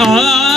啊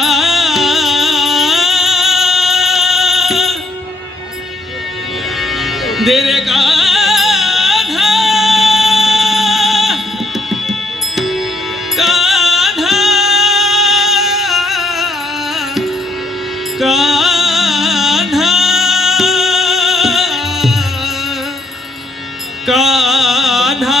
कान्हा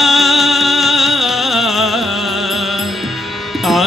आ।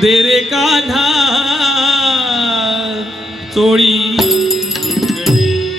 दे रे कान्हा। चोळी। लुगडे.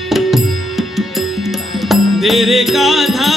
दे रे कान्हा।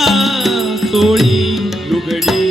चोळी। लुगडी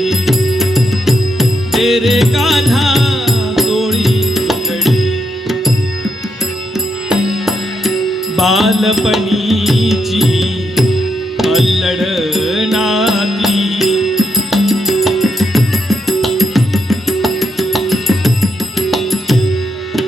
दे कान्हा। बालपणीची अल्लड नाती.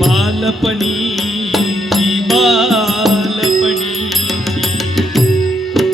बालपणीची बालपणीची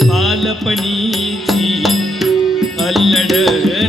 बालपणीची अल्लड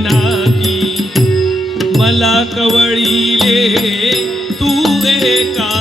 नाती. मला कवळीले तू एका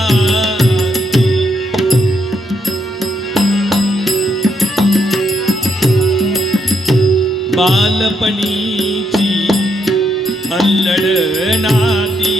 बालपणीची अल्लड नाती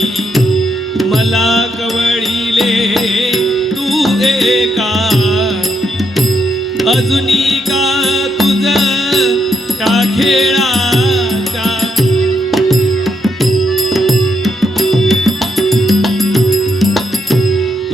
मला कवळीले तू एका अजुनी का तुझ त्या खेळाच्या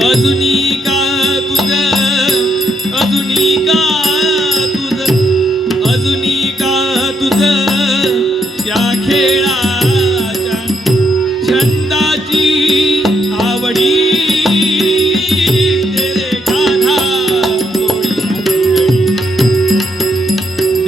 अजुनी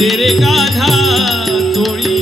तेरे गाधा तोडी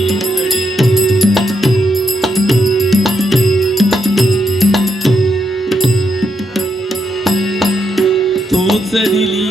तोच दिली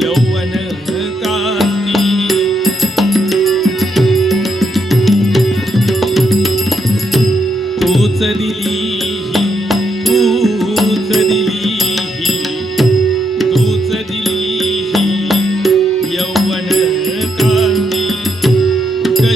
यौवन कांती। तूच दिली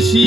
कशी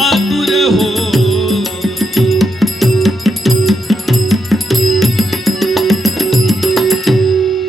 आतुर हो।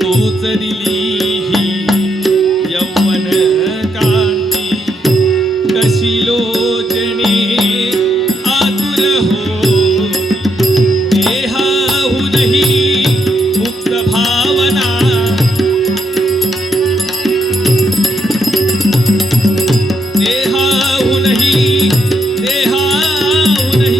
तोच दिली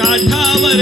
काठावर.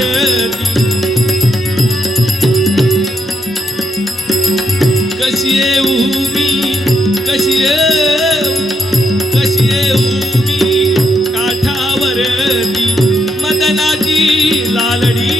कशी येऊ मी कशी येऊ कशी येऊ मी काठावर मदनाची लालडी.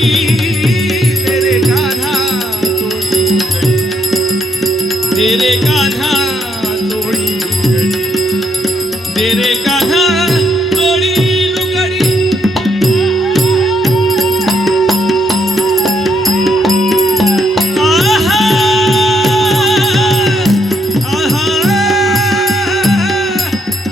तेरे काधा तेरे कान्हा तेरे